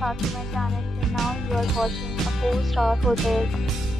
my channel and now you are watching a 4-star hotel.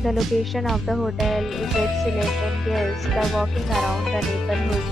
The location of the hotel is excellent and guests are walking around the neighborhood.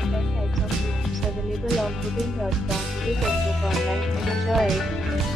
10 types of rooms available on booking.com. You can book online and enjoy it.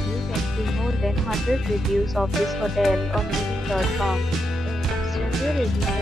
You can see more than 100 reviews of this hotel on booking.com. Its review rating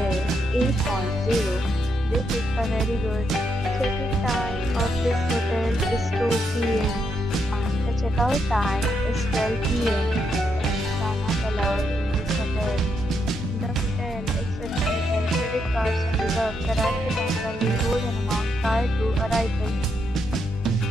is 8.0. This is a very good. Check-in time of this hotel is 2 p.m. and time is 12 p.m. Not allowed in this hotel. The hotel accepts credit cards and reserves the right to temporarily hold an amount prior to arrival.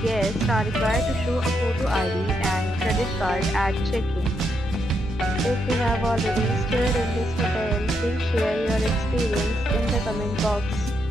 Guests are required to show a photo ID and credit card at check-in. If you have already stayed in this hotel, please share your experience in the comment box.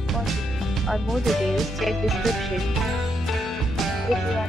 For or more details, check description. If you are